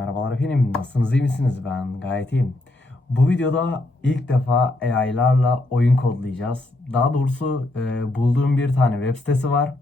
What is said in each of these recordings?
Merhabalar efendim, nasılsınız, iyi misiniz? Ben gayet iyiyim. Bu videoda ilk defa AI'larla oyun kodlayacağız. Daha doğrusu e, bulduğum bir tane web sitesi var.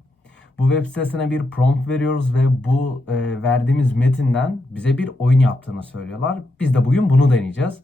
Bu web sitesine bir prompt veriyoruz ve bu e, verdiğimiz metinden bize bir oyun yaptığını söylüyorlar. Biz de bugün bunu deneyeceğiz.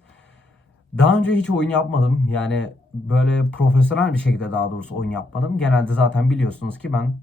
Daha önce hiç oyun yapmadım. Yani böyle profesyonel bir şekilde daha doğrusu oyun yapmadım. Genelde zaten biliyorsunuz ki ben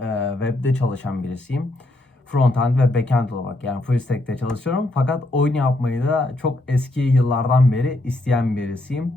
e, webde çalışan birisiyim. Frontend ve backend olarak yani full stack'te çalışıyorum. Fakat oyun yapmayı da çok eski yıllardan beri isteyen birisiyim.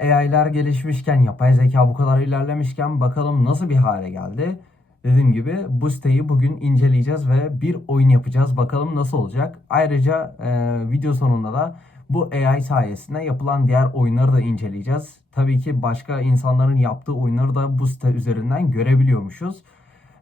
AI'ler gelişmişken, yapay zeka bu kadar ilerlemişken bakalım nasıl bir hale geldi. Dediğim gibi bu siteyi bugün inceleyeceğiz ve bir oyun yapacağız. Bakalım nasıl olacak. Ayrıca e, video sonunda da bu AI sayesinde yapılan diğer oyunları da inceleyeceğiz. Tabii ki başka insanların yaptığı oyunları da bu site üzerinden görebiliyormuşuz.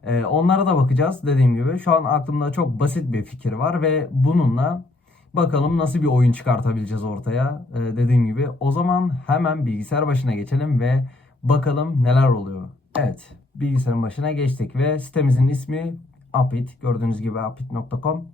Ee, onlara da bakacağız dediğim gibi. Şu an aklımda çok basit bir fikir var ve bununla bakalım nasıl bir oyun çıkartabileceğiz ortaya. Ee, dediğim gibi o zaman hemen bilgisayar başına geçelim ve bakalım neler oluyor. Evet bilgisayarın başına geçtik ve sitemizin ismi Apit. Gördüğünüz gibi apit.com.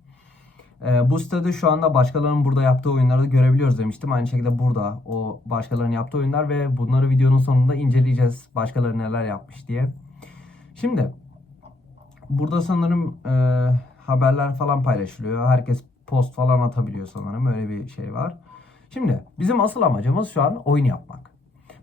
Ee, bu sitede şu anda başkalarının burada yaptığı oyunları da görebiliyoruz demiştim. Aynı şekilde burada o başkalarının yaptığı oyunlar ve bunları videonun sonunda inceleyeceğiz. Başkaları neler yapmış diye. Şimdi Burada sanırım e, haberler falan paylaşılıyor. Herkes post falan atabiliyor sanırım. Öyle bir şey var. Şimdi bizim asıl amacımız şu an oyun yapmak.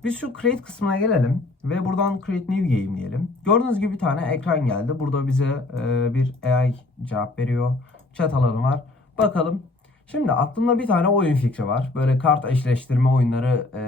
Biz şu create kısmına gelelim ve buradan create new game diyelim. Gördüğünüz gibi bir tane ekran geldi. Burada bize e, bir AI cevap veriyor. Chat alanı var. Bakalım. Şimdi aklımda bir tane oyun fikri var. Böyle kart eşleştirme oyunları e,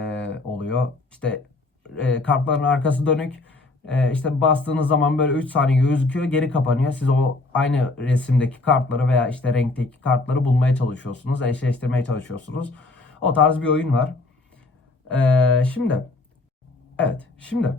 oluyor. İşte e, kartların arkası dönük. Ee, işte bastığınız zaman böyle 3 saniye gözüküyor geri kapanıyor. Siz o aynı resimdeki kartları veya işte renkteki kartları bulmaya çalışıyorsunuz. Eşleştirmeye çalışıyorsunuz. O tarz bir oyun var. Ee, şimdi evet şimdi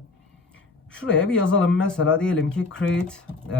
şuraya bir yazalım. Mesela diyelim ki create e,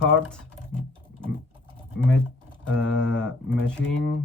card met, e, machine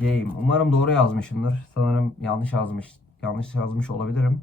game. Umarım doğru yazmışımdır. Sanırım yanlış yazmış. Yanlış yazmış olabilirim.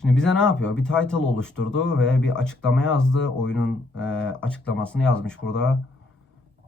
Şimdi bize ne yapıyor? Bir title oluşturdu ve bir açıklama yazdı. Oyunun e, açıklamasını yazmış burada.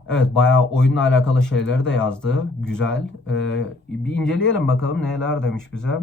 Evet bayağı oyunla alakalı şeyleri de yazdı. Güzel. E, bir inceleyelim bakalım neler demiş bize.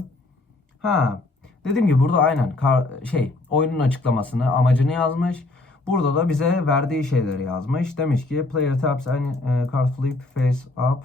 Ha. Dediğim gibi burada aynen kar, şey oyunun açıklamasını, amacını yazmış. Burada da bize verdiği şeyleri yazmış. Demiş ki player taps and e, card flip face up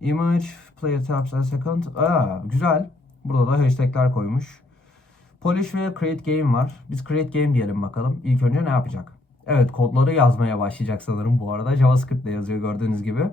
image player taps a second. Aa, güzel. Burada da hashtagler koymuş. Polish ve Create Game var. Biz Create Game diyelim bakalım. İlk önce ne yapacak? Evet kodları yazmaya başlayacak sanırım bu arada. JavaScript ile yazıyor gördüğünüz gibi.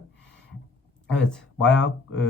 Evet bayağı e,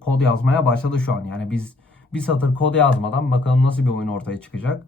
kod yazmaya başladı şu an. Yani biz bir satır kod yazmadan bakalım nasıl bir oyun ortaya çıkacak.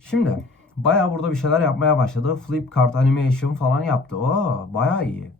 Şimdi bayağı burada bir şeyler yapmaya başladı. Flip kart animation falan yaptı. Oo bayağı iyi.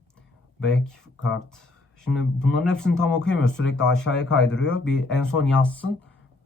Back kart. Şimdi bunların hepsini tam okuyamıyor. Sürekli aşağıya kaydırıyor. Bir en son yazsın.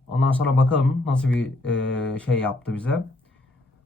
Ondan sonra bakalım nasıl bir e, şey yaptı bize.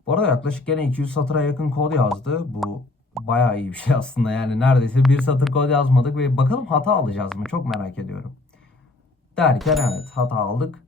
Bu arada yaklaşık gene 200 satıra yakın kod yazdı. Bu bayağı iyi bir şey aslında. Yani neredeyse bir satır kod yazmadık ve bakalım hata alacağız mı? Çok merak ediyorum. Derken evet hata aldık.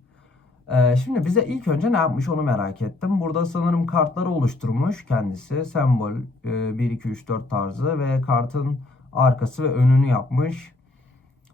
Ee, şimdi bize ilk önce ne yapmış onu merak ettim. Burada sanırım kartları oluşturmuş kendisi. Sembol e, 1, 2, 3, 4 tarzı ve kartın arkası ve önünü yapmış.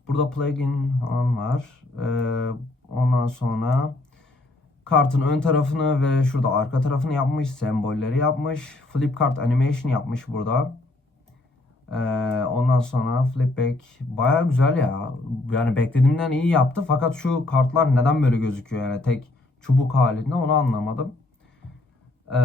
Burada plugin falan var. Ee, Ondan sonra kartın ön tarafını ve şurada arka tarafını yapmış. Sembolleri yapmış. Flip kart animation yapmış burada. Ee, ondan sonra flip back baya güzel ya. Yani beklediğimden iyi yaptı. Fakat şu kartlar neden böyle gözüküyor yani tek çubuk halinde onu anlamadım. Ee,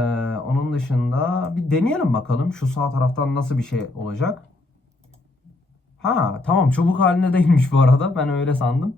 onun dışında bir deneyelim bakalım şu sağ taraftan nasıl bir şey olacak. Ha tamam çubuk halinde değilmiş bu arada. Ben öyle sandım.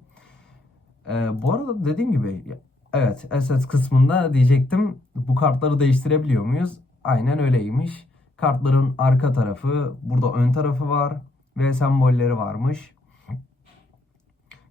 Ee, bu arada dediğim gibi evet assets kısmında diyecektim bu kartları değiştirebiliyor muyuz? Aynen öyleymiş. Kartların arka tarafı, burada ön tarafı var ve sembolleri varmış.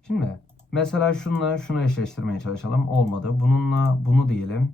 Şimdi mesela şunla şunu eşleştirmeye çalışalım. Olmadı. Bununla bunu diyelim.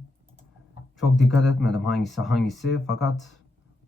Çok dikkat etmedim hangisi hangisi fakat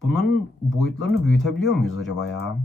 bunların boyutlarını büyütebiliyor muyuz acaba ya?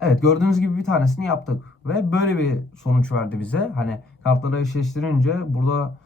Evet gördüğünüz gibi bir tanesini yaptık. Ve böyle bir sonuç verdi bize. Hani kartları eşleştirince burada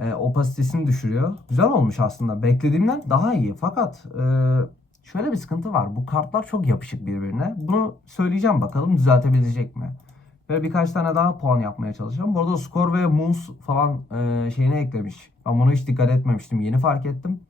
e, opasitesini düşürüyor. Güzel olmuş aslında. Beklediğimden daha iyi. Fakat e, şöyle bir sıkıntı var. Bu kartlar çok yapışık birbirine. Bunu söyleyeceğim bakalım düzeltebilecek mi? Ve birkaç tane daha puan yapmaya çalışacağım. Bu arada skor ve moves falan e, şeyine eklemiş. Ben bunu hiç dikkat etmemiştim. Yeni fark ettim.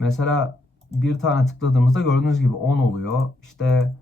Mesela bir tane tıkladığımızda gördüğünüz gibi 10 oluyor. İşte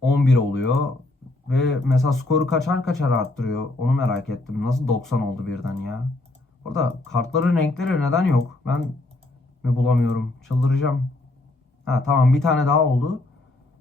11 oluyor. Ve mesela skoru kaçar kaçar arttırıyor. Onu merak ettim. Nasıl 90 oldu birden ya? Orada kartların renkleri neden yok? Ben mi bulamıyorum? Çıldıracağım. Ha tamam bir tane daha oldu.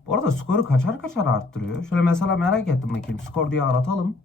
Bu arada skoru kaçar kaçar arttırıyor. Şöyle mesela merak ettim bakayım. Skor diye aratalım.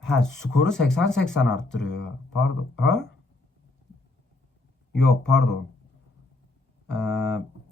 Ha skoru 80-80 arttırıyor. Pardon. Ha? Yok pardon. Ee,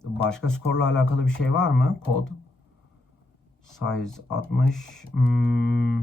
başka skorla alakalı bir şey var mı? Kod. Size 60. Hmm.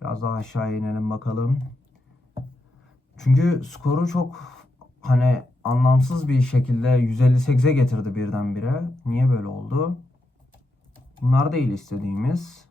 Biraz daha aşağı inelim bakalım. Çünkü skoru çok hani anlamsız bir şekilde 158'e getirdi birdenbire. Niye böyle oldu? Bunlar değil istediğimiz.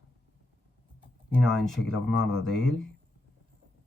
Yine aynı şekilde bunlar da değil.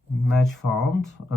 Match found. Ee,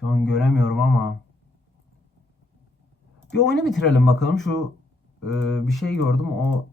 şu an göremiyorum ama. Bir oyunu bitirelim bakalım. Şu bir şey gördüm. O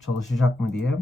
çalışacak mı diye.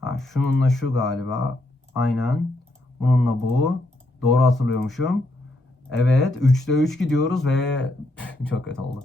Ha, şununla şu galiba. Aynen. Bununla bu. Doğru hatırlıyormuşum. Evet. 3'te 3 gidiyoruz ve çok kötü oldu.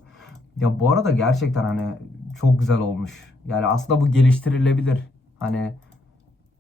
Ya bu arada gerçekten hani çok güzel olmuş. Yani aslında bu geliştirilebilir. Hani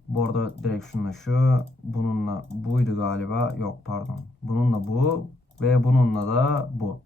bu arada direkt şununla şu, bununla buydu galiba. Yok pardon. Bununla bu ve bununla da bu.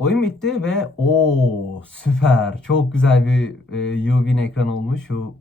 Oyun bitti ve o süper. Çok güzel bir e, UV'nin ekran olmuş. Şu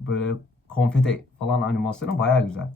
böyle konfeti falan animasyonu baya güzel.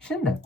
Şimdi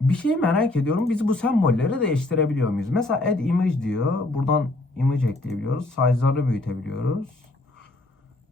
bir şeyi merak ediyorum. Biz bu sembolleri değiştirebiliyor muyuz? Mesela add image diyor. Buradan image ekleyebiliyoruz. Size'ları büyütebiliyoruz.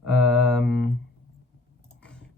Eee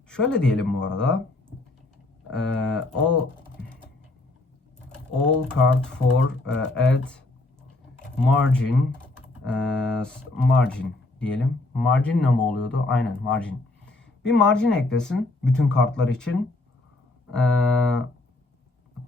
Şöyle diyelim bu arada. Ee, all all card for e, add margin s- margin diyelim. Margin ne mi oluyordu? Aynen margin. Bir margin eklesin bütün kartlar için. Ee,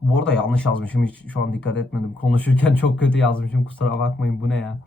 bu arada yanlış yazmışım. Hiç şu an dikkat etmedim. Konuşurken çok kötü yazmışım. Kusura bakmayın. Bu ne ya?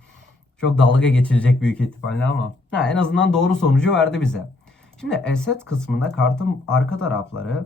Çok dalga geçilecek büyük ihtimalle ama. Ha, en azından doğru sonucu verdi bize. Şimdi asset kısmında kartın arka tarafları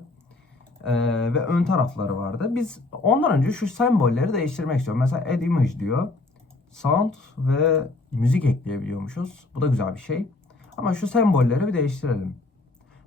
e, ve ön tarafları vardı. Biz ondan önce şu sembolleri değiştirmek istiyorum. Mesela add image diyor. Sound ve müzik ekleyebiliyormuşuz. Bu da güzel bir şey. Ama şu sembolleri bir değiştirelim.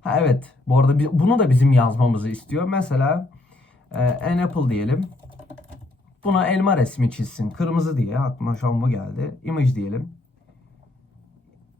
Ha evet. Bu arada bunu da bizim yazmamızı istiyor. Mesela e, an apple diyelim. Buna elma resmi çizsin. Kırmızı diye. Aklıma şu an bu geldi. Image diyelim.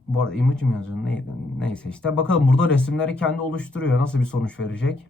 Bu arada image mi yazıyor? Ne, neyse işte. Bakalım burada resimleri kendi oluşturuyor. Nasıl bir sonuç verecek?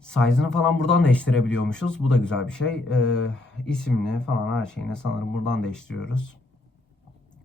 Size'ını falan buradan değiştirebiliyormuşuz. Bu da güzel bir şey. Ee, isimli falan her şeyini sanırım buradan değiştiriyoruz.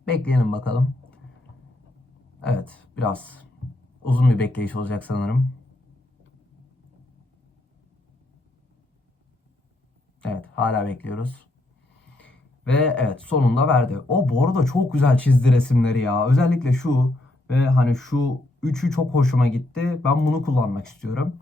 Bekleyelim bakalım. Evet. Biraz uzun bir bekleyiş olacak sanırım. Evet. Hala bekliyoruz. Ve evet sonunda verdi. O bu arada çok güzel çizdi resimleri ya. Özellikle şu ve hani şu üçü çok hoşuma gitti. Ben bunu kullanmak istiyorum.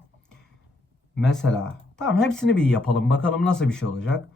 Mesela tamam hepsini bir yapalım. Bakalım nasıl bir şey olacak.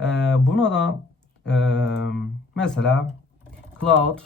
Ee, buna da e, mesela cloud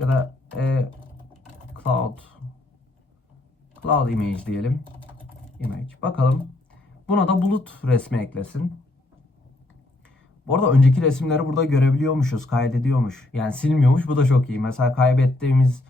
ya da e, cloud cloud image diyelim. Image. Bakalım. Buna da bulut resmi eklesin. Bu arada önceki resimleri burada görebiliyormuşuz, kaydediyormuş. Yani silmiyormuş, bu da çok iyi. Mesela kaybettiğimiz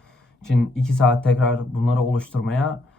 için 2 saat tekrar bunları oluşturmaya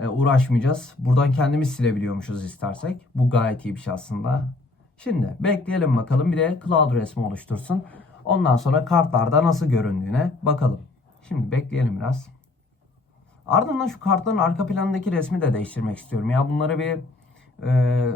uğraşmayacağız. Buradan kendimiz silebiliyormuşuz istersek. Bu gayet iyi bir şey aslında. Şimdi bekleyelim bakalım bir de cloud resmi oluştursun. Ondan sonra kartlarda nasıl göründüğüne bakalım. Şimdi bekleyelim biraz. Ardından şu kartların arka planındaki resmi de değiştirmek istiyorum. Ya bunlara bir e,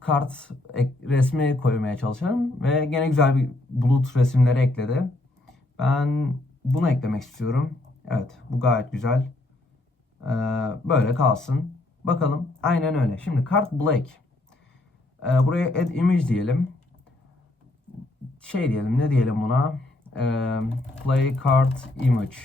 kart ek- resmi koymaya çalışalım. Ve gene güzel bir bulut resimleri ekledi. Ben bunu eklemek istiyorum. Evet bu gayet güzel. Ee, böyle kalsın. Bakalım. Aynen öyle. Şimdi kart black. Ee, buraya add image diyelim. Şey diyelim ne diyelim buna? Ee, play card image.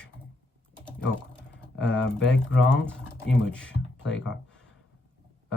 Yok. Ee, background image. Play card. Ee,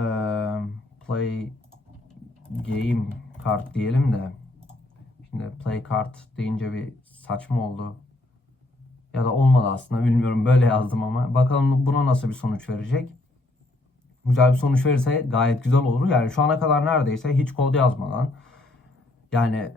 play game kart diyelim de şimdi play kart deyince bir saçma oldu. Ya da olmadı aslında bilmiyorum böyle yazdım ama bakalım buna nasıl bir sonuç verecek. Güzel bir sonuç verirse gayet güzel olur. Yani şu ana kadar neredeyse hiç kod yazmadan yani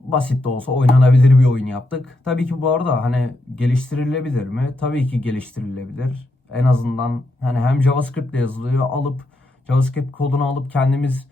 basit de olsa oynanabilir bir oyun yaptık. Tabii ki bu arada hani geliştirilebilir mi? Tabii ki geliştirilebilir. En azından hani hem JavaScript ile yazılıyor alıp JavaScript kodunu alıp kendimiz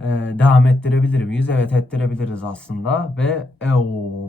e, devam ettirebilir miyiz? Evet ettirebiliriz aslında ve e, o,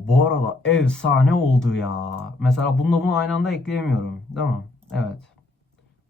bu arada efsane oldu ya. Mesela bununla bunu aynı anda ekleyemiyorum değil mi? Evet.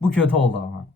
Bu kötü oldu ama.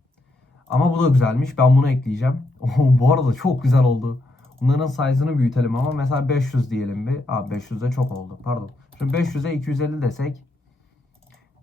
Ama bu da güzelmiş. Ben bunu ekleyeceğim. bu arada çok güzel oldu. Bunların size'ını büyütelim ama mesela 500 diyelim bir. Aa 500 de çok oldu. Pardon. Şimdi 500'e 250 desek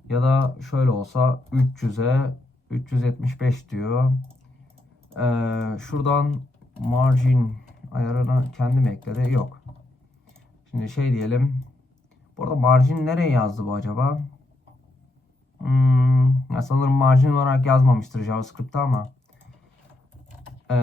ya da şöyle olsa 300'e 375 diyor. Ee, şuradan margin ayarını kendim ekledi. Yok. Şimdi şey diyelim. Bu arada margin nereye yazdı bu acaba? Hmm, ya sanırım margin olarak yazmamıştır JavaScript'te ama. Ee,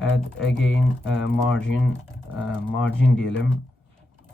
add again e, margin e, margin diyelim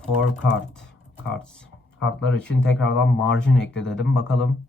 for cart cards kartlar için tekrardan margin ekle dedim bakalım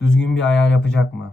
düzgün bir ayar yapacak mı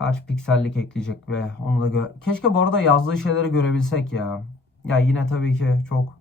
kaç piksellik ekleyecek ve onu da gö keşke bu arada yazdığı şeyleri görebilsek ya ya yine tabii ki çok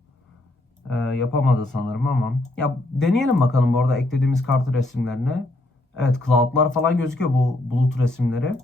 e, yapamadı sanırım ama ya deneyelim bakalım bu arada eklediğimiz kartı resimlerini evet cloudlar falan gözüküyor bu bulut resimleri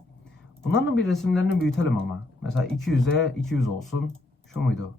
Bunların bir resimlerini büyütelim ama. Mesela 200'e 200 olsun. Şu muydu?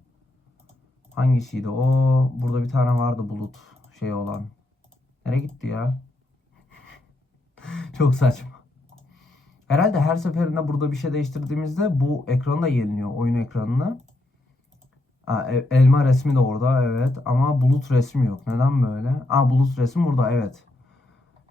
Hangisiydi? O burada bir tane vardı bulut şey olan. Nereye gitti ya? Çok saçma. Herhalde her seferinde burada bir şey değiştirdiğimizde bu ekranı da yeniliyor. Oyun ekranını. Ha, e- elma resmi de orada evet. Ama bulut resmi yok. Neden böyle? Aa bulut resmi burada evet.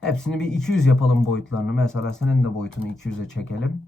Hepsini bir 200 yapalım boyutlarını. Mesela senin de boyutunu 200'e çekelim.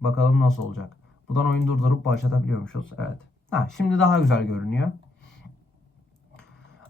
Bakalım nasıl olacak. Buradan oyun durdurup başlatabiliyormuşuz. Evet. Ha, şimdi daha güzel görünüyor.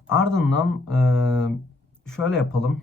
Ardından e, şöyle yapalım.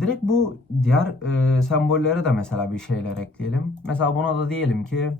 Direkt bu diğer e, sembollere de mesela bir şeyler ekleyelim. Mesela buna da diyelim ki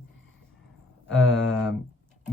e,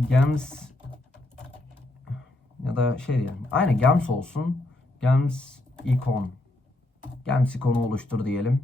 gems ya da şey diyelim. Aynı gems olsun. Gems icon. Gems ikonu oluştur diyelim.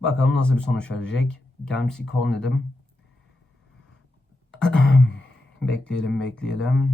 Bakalım nasıl bir sonuç verecek. Gems icon dedim. bekleyelim bekleyelim.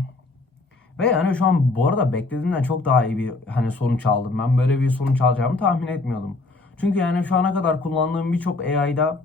Ve yani şu an bu arada beklediğimden çok daha iyi bir hani sonuç aldım. Ben böyle bir sonuç alacağımı tahmin etmiyordum. Çünkü yani şu ana kadar kullandığım birçok AI'da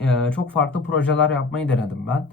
e, çok farklı projeler yapmayı denedim ben.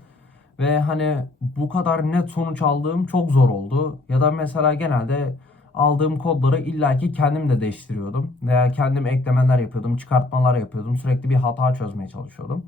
Ve hani bu kadar net sonuç aldığım çok zor oldu. Ya da mesela genelde aldığım kodları illaki kendim de değiştiriyordum. Veya kendim eklemeler yapıyordum, çıkartmalar yapıyordum. Sürekli bir hata çözmeye çalışıyordum.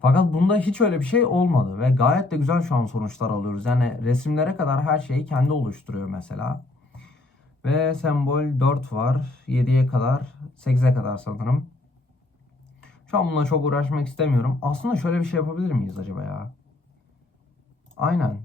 Fakat bunda hiç öyle bir şey olmadı ve gayet de güzel şu an sonuçlar alıyoruz. Yani resimlere kadar her şeyi kendi oluşturuyor mesela. Ve sembol 4 var. 7'ye kadar, 8'e kadar sanırım. Şu an bununla çok uğraşmak istemiyorum. Aslında şöyle bir şey yapabilir miyiz acaba ya? Aynen.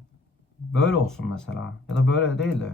Böyle olsun mesela. Ya da böyle değil de.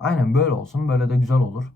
Aynen böyle olsun. Böyle de güzel olur.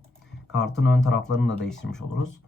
Kartın ön taraflarını da değiştirmiş oluruz.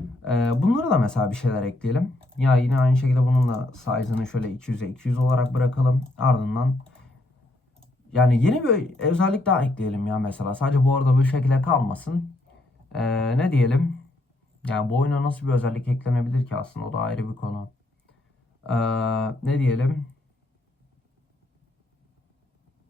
Ee, bunları da mesela bir şeyler ekleyelim. Ya yine aynı şekilde bunun da size'ını şöyle 200'e 200 olarak bırakalım. Ardından yani yeni bir özellik daha ekleyelim ya mesela. Sadece bu arada bu şekilde kalmasın. Ee, ne diyelim? Yani bu oyuna nasıl bir özellik eklenebilir ki aslında o da ayrı bir konu. Ee, ne diyelim?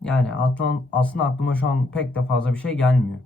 Yani aklım, aslında aklıma şu an pek de fazla bir şey gelmiyor.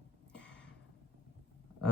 Ee,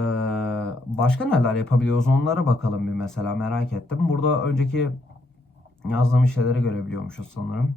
başka neler yapabiliyoruz onlara bakalım bir mesela merak ettim. Burada önceki yazdığım şeyleri görebiliyormuşuz sanırım.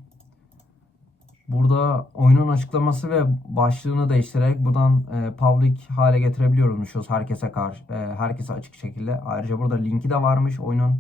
Burada oyunun açıklaması ve başlığını değiştirerek buradan e, public hale getirebiliyormuşuz herkese karşı e, herkese açık şekilde. Ayrıca burada linki de varmış oyunun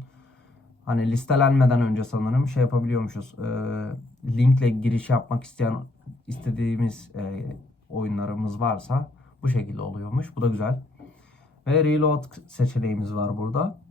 hani listelenmeden önce sanırım şey yapabiliyormuşuz. E, linkle giriş yapmak isteyen istediğimiz e, oyunlarımız varsa bu şekilde oluyormuş. Bu da güzel. Ve reload seçeneğimiz var burada.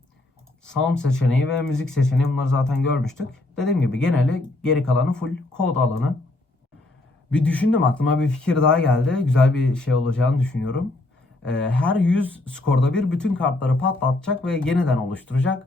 Sound seçeneği ve müzik seçeneği bunları zaten görmüştük. Dediğim gibi geneli geri kalanı full kod alanı. Bir düşündüm aklıma bir fikir daha geldi. Güzel bir şey olacağını düşünüyorum. Ee, her 100 skorda bir bütün kartları patlatacak ve yeniden oluşturacak.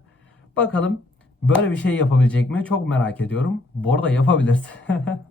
Bakalım Böyle bir şey yapabilecek mi? Çok merak ediyorum. Bu arada yapabilirse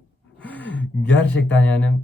gerçekten yani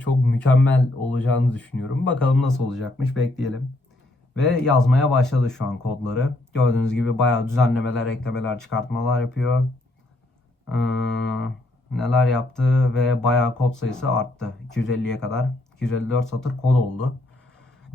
çok mükemmel olacağını düşünüyorum. Bakalım nasıl olacakmış bekleyelim. Ve yazmaya başladı şu an kodları. Gördüğünüz gibi bayağı düzenlemeler, eklemeler, çıkartmalar yapıyor. Ee, neler yaptı ve bayağı kod sayısı arttı. 250'ye kadar. 254 satır kod oldu.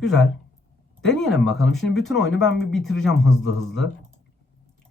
Güzel. Deneyelim bakalım. Şimdi bütün oyunu ben bir bitireceğim hızlı hızlı.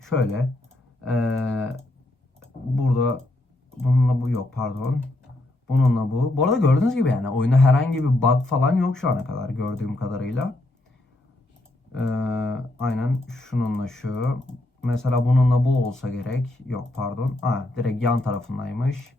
Şöyle. Ee, burada bununla bu yok pardon. Bununla bu. Bu arada gördüğünüz gibi yani oyunda herhangi bir bug falan yok şu ana kadar gördüğüm kadarıyla. Ee, aynen şununla şu. Mesela bununla bu olsa gerek. Yok pardon. Aa, direkt yan tarafındaymış.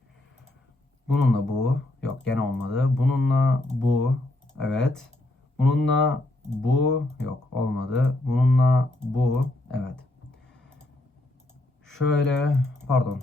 Bununla bu. Yok gene olmadı. Bununla bu. Evet. Bununla bu. Yok olmadı. Bununla bu. Evet. Şöyle pardon.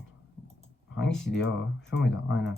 Hangisiydi ya? Şu muydu? Aynen.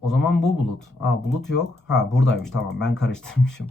O zaman bu bulut. Aa bulut yok. Ha buradaymış tamam ben karıştırmışım.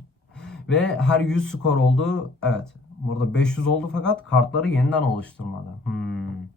Ve her 100 skor oldu. Evet. Burada 500 oldu fakat kartları yeniden oluşturmadı. Hmm.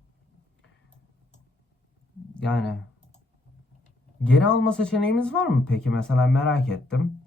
Yani geri alma seçeneğimiz var mı peki? Mesela merak ettim.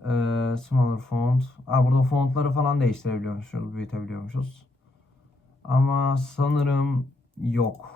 Ee, smaller font. Aa, burada fontları falan değiştirebiliyormuşuz, büyütebiliyormuşuz. Ama sanırım yok.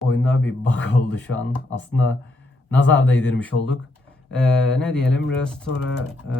Oyunda bir bug oldu şu an. Aslında nazar değdirmiş olduk. Ee, ne diyelim? Restore e,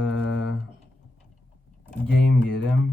game diyelim.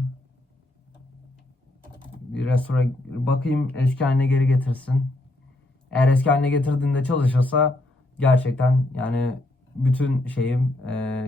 Bir restore bakayım eski haline geri getirsin. Eğer eski haline getirdiğinde çalışırsa gerçekten yani bütün şeyim e,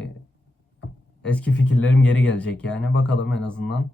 eski fikirlerim geri gelecek yani. Bakalım en azından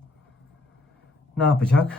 ne yapacak.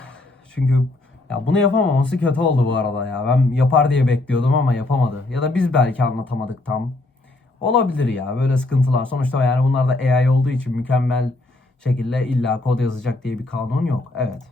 Çünkü ya bunu yapamaması kötü oldu bu arada ya. Ben yapar diye bekliyordum ama yapamadı. Ya da biz belki anlatamadık tam. Olabilir ya böyle sıkıntılar. Sonuçta yani bunlar da AI olduğu için mükemmel şekilde illa kod yazacak diye bir kanun yok. Evet.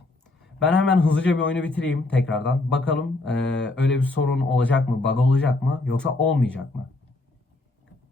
Ben hemen hızlıca bir oyunu bitireyim tekrardan. Bakalım e, öyle bir sorun olacak mı, bug olacak mı yoksa olmayacak mı?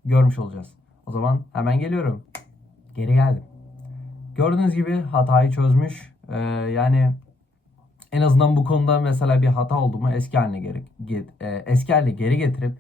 Görmüş olacağız. O zaman hemen geliyorum. Geri geldim. Gördüğünüz gibi hatayı çözmüş. E, yani en azından bu konuda mesela bir hata oldu mu eski haline geri, ge- e, eski haline geri getirip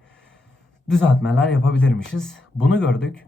düzeltmeler yapabilirmişiz. Bunu gördük.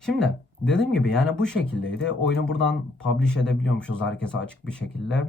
Şimdi dediğim gibi yani bu şekildeydi. Oyunu buradan publish edebiliyormuşuz herkese açık bir şekilde.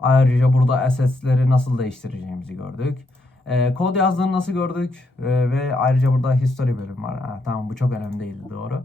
Ayrıca burada assets'leri nasıl değiştireceğimizi gördük. Ee, kod yazdığını nasıl gördük Ee, ve ayrıca burada history bölüm var. Ha, tamam bu çok önemli değildi doğru.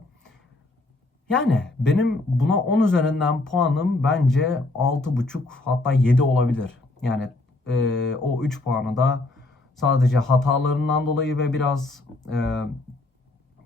Yani benim buna 10 üzerinden puanım bence 6.5 hatta 7 olabilir. Yani e, o 3 puanı da sadece hatalarından dolayı ve biraz e,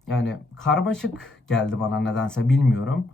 yani karmaşık geldi bana nedense bilmiyorum.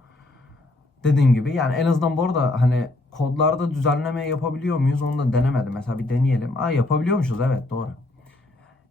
Dediğim gibi yani en azından bu arada hani kodlarda düzenleme yapabiliyor muyuz onu da denemedim. Mesela bir deneyelim. Aa yapabiliyormuşuz evet doğru.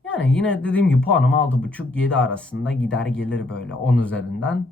Yani yine dediğim gibi puanım 6.5-7 arasında gider gelir böyle 10 üzerinden.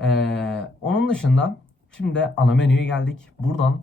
Ee, onun dışında şimdi ana menüye geldik. Buradan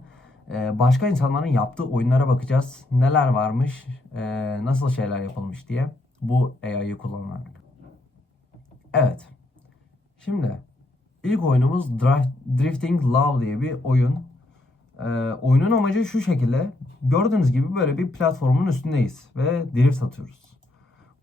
e, başka insanların yaptığı oyunlara bakacağız. Neler varmış, e, nasıl şeyler yapılmış diye bu AI'yı kullanarak. Evet. Şimdi ilk oyunumuz Drifting Love diye bir oyun. Ee, oyunun amacı şu şekilde. Gördüğünüz gibi böyle bir platformun üstündeyiz ve drift atıyoruz.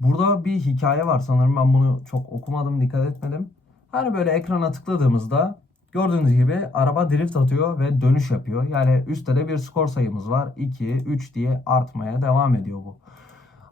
Burada bir hikaye var sanırım ben bunu çok okumadım dikkat etmedim. Hani böyle ekrana tıkladığımızda gördüğünüz gibi araba drift atıyor ve dönüş yapıyor. Yani üstte de bir skor sayımız var. 2, 3 diye artmaya devam ediyor bu.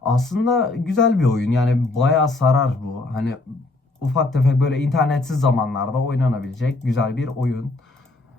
Aslında güzel bir oyun yani bayağı sarar bu. Hani ufak tefek böyle internetsiz zamanlarda oynanabilecek güzel bir oyun.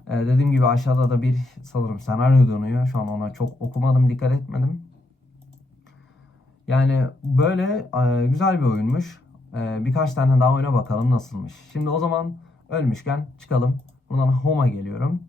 Ee, dediğim gibi aşağıda da bir sanırım senaryo dönüyor. Şu an ona çok okumadım, dikkat etmedim. Yani böyle e, güzel bir oyunmuş. E, birkaç tane daha oyuna bakalım nasılmış. Şimdi o zaman ölmüşken çıkalım. Buradan Home'a geliyorum.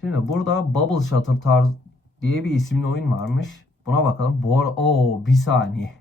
Şimdi burada Bubble Shutter tarz diye bir isimli oyun varmış. Buna bakalım. Bu arada o bir saniye.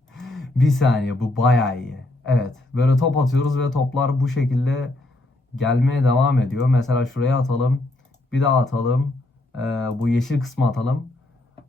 bir saniye bu bayağı iyi. Evet böyle top atıyoruz ve toplar bu şekilde gelmeye devam ediyor. Mesela şuraya atalım. Bir daha atalım. Ee, bu yeşil kısmı atalım.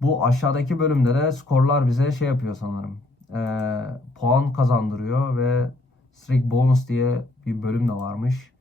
Bu aşağıdaki bölümde de skorlar bize şey yapıyor sanırım. Ee, puan kazandırıyor ve Streak Bonus diye bir bölüm de varmış.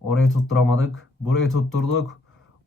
Orayı tutturamadık. Burayı tutturduk.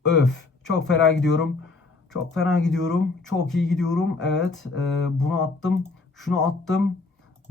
Öf. Çok fena gidiyorum. Çok fena gidiyorum. Çok iyi gidiyorum. Evet. e, bunu attım. Şunu attım.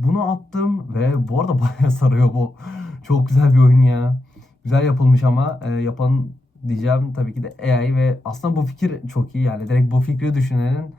Bunu attım. Ve bu arada bayağı sarıyor bu. Çok güzel bir oyun ya. Güzel yapılmış ama e, yapan diyeceğim tabii ki de AI ve aslında bu fikir çok iyi yani. Direkt bu fikri düşünenin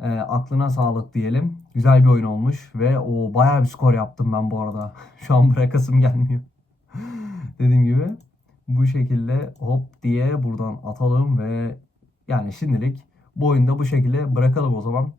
e, aklına sağlık diyelim. Güzel bir oyun olmuş ve o bayağı bir skor yaptım ben bu arada. Şu an bırakasım gelmiyor. Dediğim gibi bu şekilde hop diye buradan atalım ve yani şimdilik bu oyunda bu şekilde bırakalım o zaman.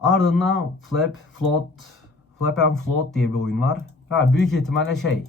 Ardından Flap, Float, Flap and Float diye bir oyun var. Ha, büyük ihtimalle şey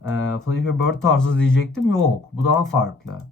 e, Flappy Bird tarzı diyecektim. Yok. Bu daha farklı.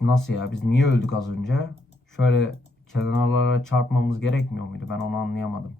Nasıl ya? Biz niye öldük az önce? Şöyle kenarlara çarpmamız gerekmiyor muydu? Ben onu anlayamadım.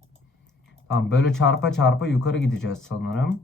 Tamam böyle çarpa çarpa yukarı gideceğiz sanırım.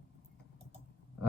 Ee,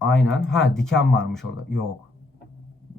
aynen. Ha diken varmış orada. Yok.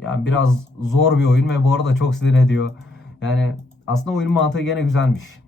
Yani biraz zor bir oyun ve bu arada çok sinir ediyor. Yani aslında oyunun mantığı gene güzelmiş.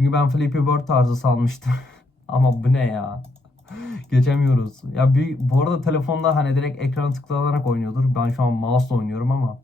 Çünkü ben Flappy Bird tarzı salmıştım. Ama bu ne ya? Geçemiyoruz. Ya bir, bu arada telefonda hani direkt ekrana tıklanarak oynuyordur. Ben şu an mouse'la oynuyorum ama.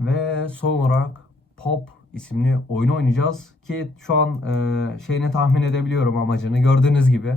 Ve son olarak Pop isimli oyunu oynayacağız. Ki şu an e, şeyini tahmin edebiliyorum amacını. Gördüğünüz gibi.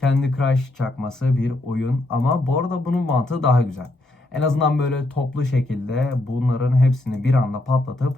Kendi Crush çakması bir oyun. Ama bu arada bunun mantığı daha güzel. En azından böyle toplu şekilde bunların hepsini bir anda patlatıp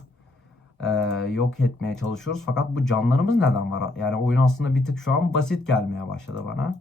e, yok etmeye çalışıyoruz. Fakat bu canlarımız neden var? Yani oyun aslında bir tık şu an basit gelmeye başladı bana.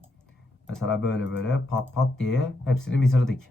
Mesela böyle böyle pat pat diye hepsini bitirdik.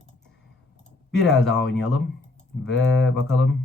Bir el daha oynayalım. Ve bakalım.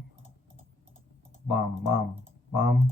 Bam bam bam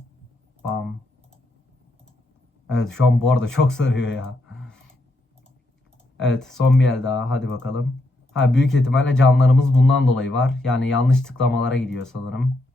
bam. Evet şu an bu arada çok sarıyor ya. Evet son bir el daha hadi bakalım. Ha büyük ihtimalle canlarımız bundan dolayı var. Yani yanlış tıklamalara gidiyor sanırım.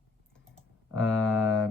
Ee,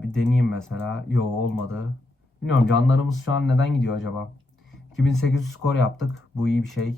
bir deneyeyim mesela. Yo olmadı. Bilmiyorum canlarımız şu an neden gidiyor acaba? 2800 skor yaptık. Bu iyi bir şey.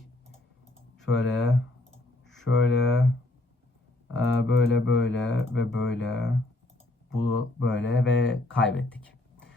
Şöyle. Şöyle. ee, böyle böyle ve böyle. Bu böyle ve kaybettik.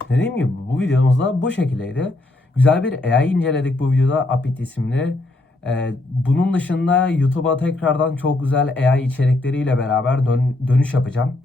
Dediğim gibi bu videomuzda bu şekildeydi. Güzel bir AI inceledik bu videoda Apit isimli. Ee, bunun dışında YouTube'a tekrardan çok güzel AI içerikleriyle beraber dön- dönüş yapacağım.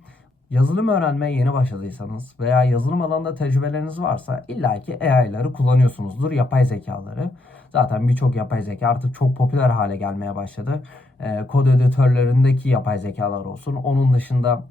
Yazılım öğrenmeye yeni başladıysanız veya yazılım alanında tecrübeleriniz varsa illaki AI'ları kullanıyorsunuzdur, yapay zekaları. Zaten birçok yapay zeka artık çok popüler hale gelmeye başladı. Ee, kod editörlerindeki yapay zekalar olsun. Onun dışında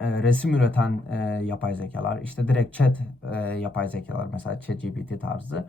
e, resim üreten e, yapay zekalar, işte direkt chat e, yapay zekalar mesela ChatGPT tarzı.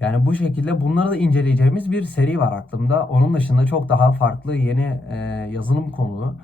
Yani bu şekilde bunları da inceleyeceğimiz bir seri var aklımda. Onun dışında çok daha farklı yeni e, yazılım konulu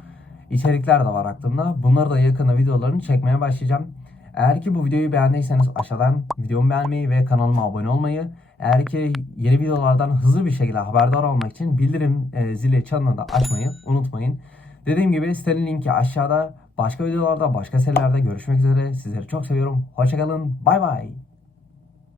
içerikler de var aklımda. Bunları da yakında videolarını çekmeye başlayacağım. Eğer ki bu videoyu beğendiyseniz aşağıdan videomu beğenmeyi ve kanalıma abone olmayı, eğer ki yeni videolardan hızlı bir şekilde haberdar olmak için bildirim e, zili çanını da açmayı unutmayın. Dediğim gibi sitenin linki aşağıda. Başka videolarda, başka serilerde görüşmek üzere. Sizleri çok seviyorum. Hoşçakalın. Bay bay.